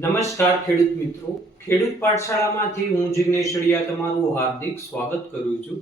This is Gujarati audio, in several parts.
નમસ્કાર ખેડૂત મિત્રો. ખેડૂત પાઠશાળામાંથી હું જિગ્નેશ અડિયા તમારું હાર્દિક સ્વાગત કરું છું.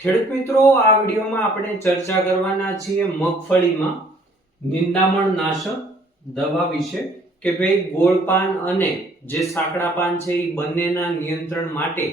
ખેડૂત મિત્રો, આ વિડીયોમાં આપણે ચર્ચા કરવાના છીએ મગફળીમાં નિંદામણ નાશક દવા વિશે કે ભાઈ ગોળ પાન અને જે સાંકડા પાન છે એ બંનેના નિયંત્રણ માટે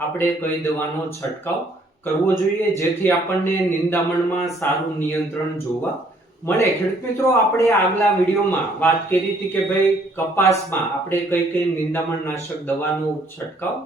આપણે કઈ દવાનો છંટકાવ કરવો જોઈએ, જેથી આપણને નિંદામણમાં સારું નિયંત્રણ જોવા મળે ખેડૂત મિત્રો આપણે આગલા વિડીયોમાં વાત કરી હતી કે ભાઈ કપાસમાં આપણે કઈ કઈ નિંદામણ નાશક દવાનો છંટકાવ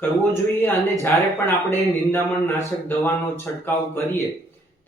કરવો જોઈએ અને જ્યારે પણ આપણે નિંદામણ નાશક દવાનો છંટકાવ કરીએ,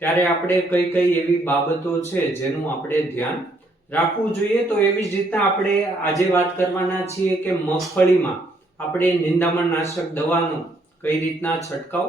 ત્યારે આપણે કઈ કઈ એવી બાબતો છે જેનું આપણે ધ્યાન રાખવું જોઈએ. તો એવી જ રીતના આપણે આજે વાત કરવાના છીએ કે મગફળીમાં આપણે નિંદામણ નાશક દવાનો કઈ રીતના છંટકાવ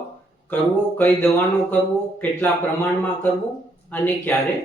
કરવો, કઈ દવાનો કરવો, કેટલા પ્રમાણમાં કરવો અને ક્યારે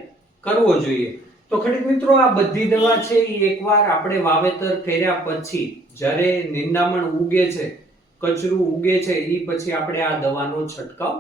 કરવો જોઈએ. તો ખેડૂત મિત્રો, આ બધી દવા છે એ એકવાર આપણે વાવેતર કર્યા પછી જ્યારે નિંદામણ ઉગે છે, કચરું ઉગે છે એ પછી આપણે આ દવાનો છંટકાવ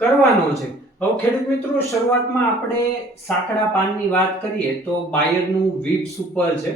કરવાનો છે. હવે ખેડૂત મિત્રો, શરૂઆતમાં આપણે સાંકડા પાનની વાત કરીએ તો બાયરનું વીપ સુપર છે,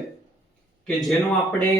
કે જેનો આપણે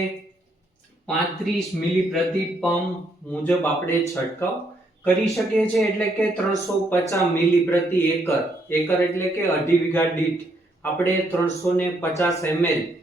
પાંત્રીસ મિલી પ્રતિ પંપ મુજબ આપણે છંટકાવ કરી શકીએ છીએ એટલે કે ત્રણસો પચાસ મિલી પ્રતિ એકર. એકર એટલે કે અઢી વીઘા દીઠ. આપણે ત્રણસો ને પચાસ એમએલ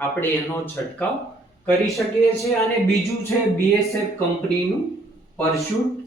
આપણે એનો છંટકાવ કરી શકીએ છીએ. અને બીજું છે બીએસએફ કંપનીનું પરસ્યુટ.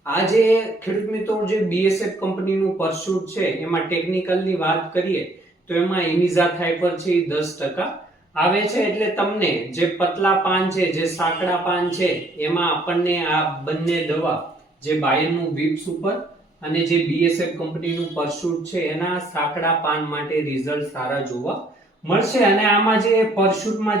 આ જે ખેડૂત મિત્રો, જે બીએસએફ કંપનીનું પરસ્યુટ છે, એમાં ટેકનિકલની વાત કરીએ, તો એમાં ઇમિઝા થાઇપર છે દસ ટકા. આવે છે એટલે તમને જે પતલા પાન છે, જે સાંકડા પાન છે, એમાં આપણને આ બંને દવા, જે બાયરનું વિપ્સ ઉપર અને જે બીએસએફ કંપનીનું પરશુટ છે, એના સાંકડા પાન માટે રિઝલ્ટ સારા જોવા મળશે. અને આમાં જે પરશુટમાં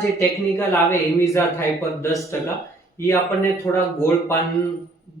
જે ટેકનિકલ આવે એમિઝા થાય પર દસ ટકા એ આપણને થોડા ગોળ પાન,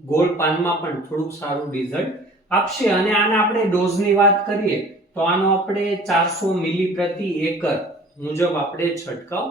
ગોળ પાનમાં પણ થોડુંક સારું રિઝલ્ટ આપશે. અને આના આપણે ડોઝની વાત કરીએ, તો આનો આપણે ચારસો મિલી પ્રતિ એકર મુજબ આપણે છંટકાવ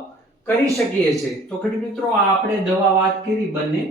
કરી શકીએ છીએ. તો ખેડૂત મિત્રો, આ આપણે દવા વાત કરી બંને.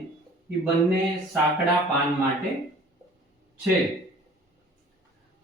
એ બંને સાંકડા પાન માટે છે.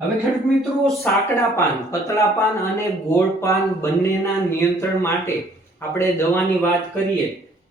હવે ખેડૂત મિત્રો, સાંકડા પાન પતળા પાન અને ગોળ પાન બંનેના નિયંત્રણ માટે આપણે દવાની વાત કરીએ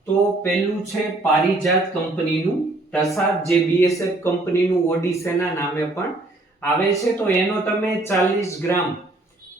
તો પહેલું છે પારિજાત કંપનીનું પ્રસાદ, જે બીએસએફ કંપનીનું ઓડિસેના નામે પણ આવે છે. તો એનો તમે ચાલીસ ગ્રામ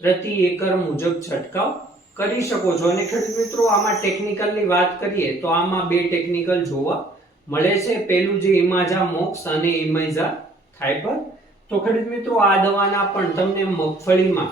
પ્રતિ એકર મુજબ છંટકાવ કરી શકો છો. અને ખેડૂત મિત્રો, આમાં ટેકનિકલની વાત કરીએ, તો આમાં બે ટેકનિકલ જોવા મળે છે. પહેલું જે ઇમાઝા મોક્સ અને ઇમાઝા થાઇપર તો ખેડૂત મિત્રો, આ દવાના પણ તમને મગફળીમાં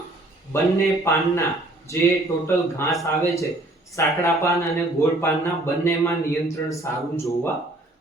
બંને પાનના જે ટોટલ ઘાસ આવે છે, સાંકડા પાન અને ગોળ પાનના બંનેમાં નિયંત્રણ સારું જોવા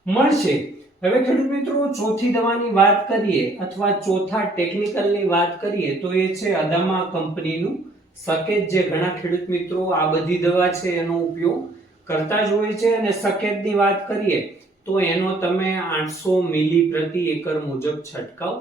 મળશે. હવે ખેડૂત મિત્રો, ચોથી દવાની વાત કરીએ અથવા ચોથા ટેકનિકલની વાત કરીએ, તો એ છે અદામા કંપનીનું સકેત જે ઘણા ખેડૂત મિત્રો આ બધી દવા છે એનો ઉપયોગ કરતા જ હોય છે અને સકેતની વાત કરીએ તો એનો તમે આઠસો મિલી પ્રતિ એકર મુજબ છંટકાવ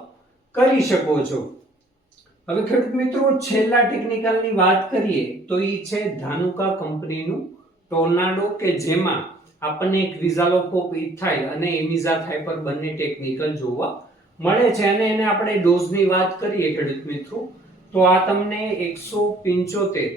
કરી શકો છો. હવે ખેડૂત મિત્રો છેલ્લા ટેકનિકલની વાત કરીએ તો એ છે ધાનુકા કંપનીનું ટોર્નાડો કે જેમાં આપણને એક ક્વિઝાલોપોપ ઇથાઇલ અને ઇમિઝાથાઈ પર બંને ટેકનિકલ જોવા મળે છે અને એને આપણે ડોઝની વાત કરીએ ખેડૂત મિત્રો તો આ તમને એકસો પિંચોતેર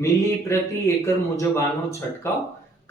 મિલી પ્રતિ એકર મુજબ આનો છંટકાવ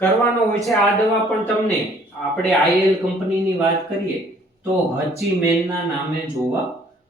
કરવાનો હોય છે. આ દવા પણ તમને આપણે આઈએલ કંપનીની વાત કરીએ તો હચી મેનના નામે જોવા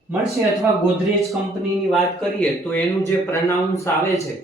મળશે અથવા ગોદરેજ કંપનીની વાત કરીએ તો એનું જે પ્રનાઉન્સ આવે છે,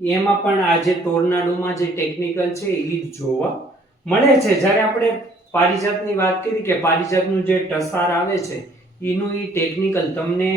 એમાં પણ આ જે ટોર્નાડોમાં જે ટેકનિકલ છે એ જોવા મળે છે. જ્યારે આપણે પારિજાતની વાત કરી કે પારિજાતનું જે ટસાર આવે છે, એનું એ ટેકનિકલ તમને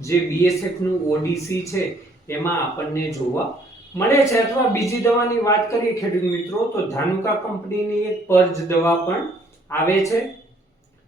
જે બીએસએફનું ઓડીસી છે, એમાં આપણને જોવા મળે છે. અથવા બીજી દવાની વાત કરીએ ખેડૂત મિત્રો, તો ધાનુકા કંપનીની એક પર્જ દવા પણ આવે છે.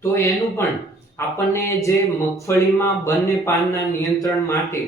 તો એનું પણ આપણને જે મગફળીમાં બંને પાનના નિયંત્રણ માટે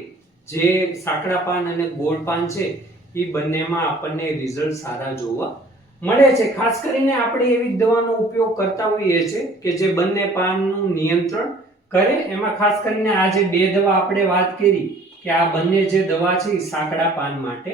જે સાંકડા પાન અને ગોળ પાન છે, એ બંનેમાં આપણને રિઝલ્ટ સારા જોવા મળે છે. ખાસ કરીને આપણે એવી દવાનો ઉપયોગ કરતા હોઈએ છીએ કે જે બંને પાનનું નિયંત્રણ કરે? એમાં ખાસ કરીને આ જે બે દવા આપણે વાત કરી કે આ બંને જે દવા છે સાંકડા પાન માટે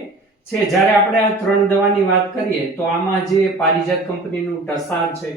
છે. જ્યારે આપણે આ ત્રણ દવાની વાત કરીએ તો આમાં જે પારિજાત કંપનીનું ટસાર છે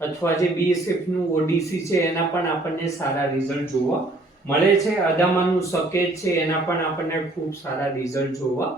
અથવા જે બીએસએફનું ઓડીસી છે, એના પણ આપણને સારા રિઝલ્ટ જોવા મળે છે. અદામાનું સકેત છે, એના પણ આપણને ખૂબ સારા રિઝલ્ટ જોવા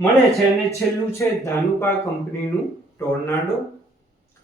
મળે છે. અને છેલ્લું છે ધાનુકા કંપનીનું ટોર્નાડો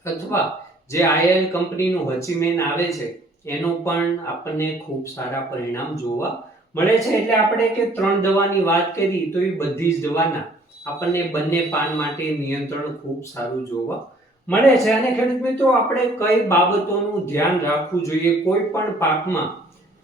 અથવા જે આઈએલ કંપનીનું હચીમેન આવે છે એનું પણ આપણને ખૂબ સારા પરિણામ જોવા મળે છે. એટલે આપણે કે ત્રણ દવાની વાત કરી તો એ બધી જ દવાના આપણને બંને પાન માટે નિયંત્રણ ખૂબ સારું જોવા મળે છે. અને ખેડૂત મિત્રો, આપણે કઈ બાબતોનું ધ્યાન રાખવું જોઈએ? કોઈ પણ પાકમાં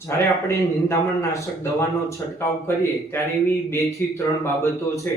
જ્યારે આપણે નિંદામણ નાશક દવાનો છંટકાવ કરીએ ત્યારે એવી બેથી ત્રણ બાબતો છે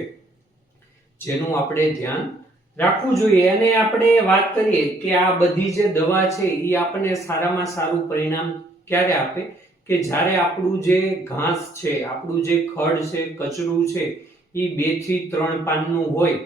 જેનું આપણે ધ્યાન રાખવું જોઈએ. અને આપણે વાત કરીએ કે આ બધી જે દવા છે એ આપણને સારામાં સારું પરિણામ ક્યારે આપે? કે જ્યારે આપણું જે ઘાસ છે, આપણું જે ખડ છે, કચરું છે એ બેથી ત્રણ પાનનું હોય,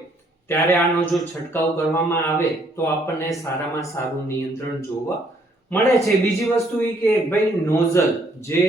ત્યારે આનો જો છંટકાવ કરવામાં આવે, તો આપણને સારામાં સારું નિયંત્રણ જોવા મળે છે. બીજી વસ્તુ એ કે ભાઈ, નોઝલ, જે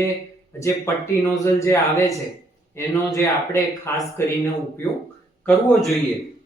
જે પટ્ટી નોઝલ જે આવે છે, એનો જે આપણે ખાસ કરીને ઉપયોગ કરવો જોઈએ.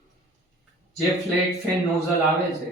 જે ફ્લેટ ફેન નોઝલ આવે છે,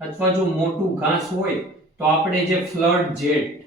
અથવા જો મોટું ઘાસ હોય, તો આપણે જે ફ્લડ જેટ,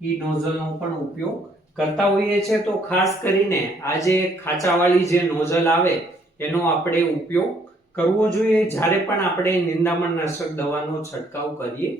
ઈ નોઝલનો પણ ઉપયોગ કરતા હોઈએ છે તો ખાસ કરીને આ જે ખાંચાવાળી જે નોઝલ આવે, એનો આપણે ઉપયોગ કરવો જોઈએ. જ્યારે પણ આપણે નિંદામણ નાશક દવાનો છંટકાવ કરીએ,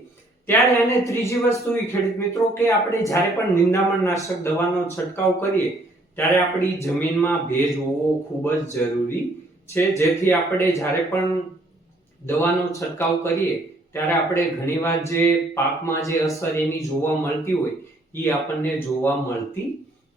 ત્યારે અને ત્રીજી વસ્તુ એ ખેડૂત મિત્રો કે આપણે જ્યારે પણ નિંદામણ નાશક દવાનો છંટકાવ કરીએ ત્યારે આપણી જમીનમાં ભેજ હોવો ખૂબ જ જરૂરી છે. જેથી આપણે જ્યારે પણ દવાનો છંટકાવ કરીએ, ત્યારે આપણે ઘણીવાર જે પાકમાં જે અસર એની જોવા મળતી હોય એ આપણને જોવા મળતી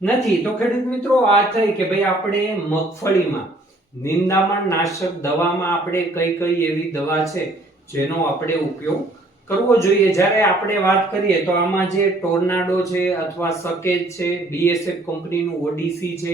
નથી. તો ખેડૂત મિત્રો, આ થઈ કે ભાઈ આપણે મગફળીમાં, નિંદામણ નાશક દવામાં આપણે કઈ કઈ એવી દવા છે, જેનો આપણે ઉપયોગ કરવો જોઈએ. જ્યારે આપણે વાત કરીએ તો આમાં જે ટોર્નાડો છે અથવા સકેજ છે બીએસએફ કંપનીનું ઓડીસી છે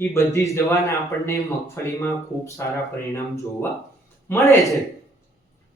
એ બધી જ દવાના આપણને મગફળીમાં ખૂબ સારા પરિણામ જોવા મળે છે.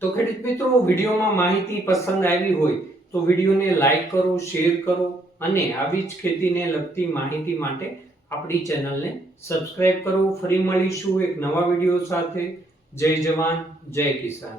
તો ખેડૂત મિત્રો, વિડીયોમાં માહિતી પસંદ આવી હોય તો વિડીયોને લાઈક કરો, શેર કરો અને આવી જ ખેતીને લગતી માહિતી માટે આપણી ચેનલને સબસ્ક્રાઇબ કરો. ફરી મળીશું એક નવા વીડિયો સાથે. જય જવાન, જય કિસાન.